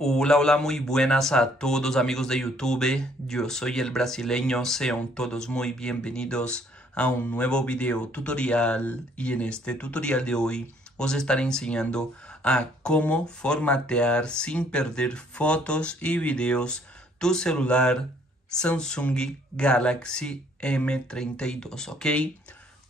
Hola, hola, muy buenas a todos amigos de YouTube. Yo soy el brasileño. Sean todos muy bienvenidos a un nuevo video tutorial. Y en este tutorial de hoy os estaré enseñando a cómo formatear sin perder fotos y videos tu celular Samsung Galaxy M32, ¿ok?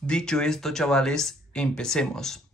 Dicho esto, chavales, empecemos.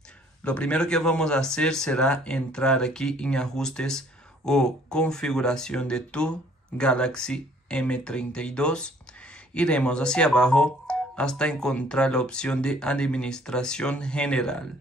Lo primero que vamos a hacer será entrar aquí en ajustes o configuración de tu Galaxy M32. Iremos hacia abajo hasta encontrar la opción de administración general.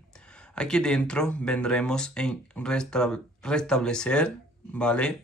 Aquí dentro vendremos en restablecer, ¿vale?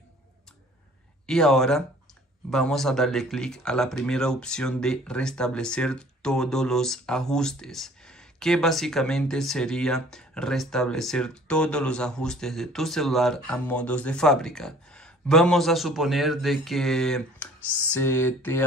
Y ahora vamos a darle clic a la primera opción de restablecer todos los ajustes que básicamente sería restablecer todos los ajustes de tu celular a modos de fábrica. Vamos a suponer de que se te,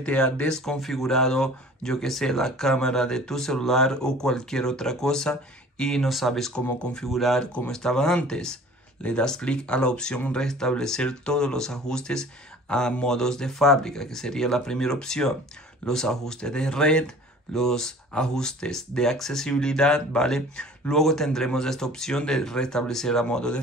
te ha desconfigurado, yo que sé, la cámara de tu celular o cualquier otra cosa y no sabes cómo configurar como estaba antes. Le das clic a la opción restablecer todos los ajustes a modos de fábrica, que sería la primera opción. Los ajustes de red, los ajustes de accesibilidad, ¿vale? Luego tendremos esta opción de restablecer a modo de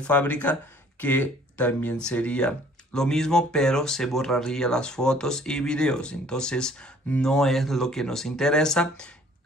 fábrica, que también sería lo mismo, pero se borraría las fotos y videos. Entonces, no es lo que nos interesa.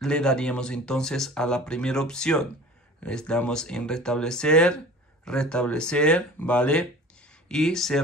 Le daríamos entonces a la primera opción. Les damos en restablecer, restablecer, ¿vale? Y se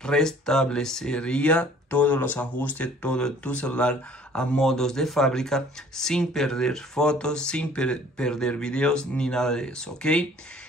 restablecería todos los ajustes, todo tu celular a modos de fábrica sin perder fotos, sin perder videos ni nada de eso, ¿ok?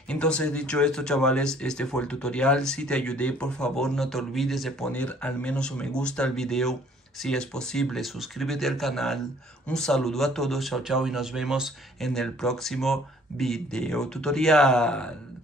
Entonces dicho esto chavales, este fue el tutorial. Si te ayudé, por favor no te olvides de poner al menos un me gusta al video. Si es posible, suscríbete al canal. Un saludo a todos, chao chao y nos vemos en el próximo video tutorial.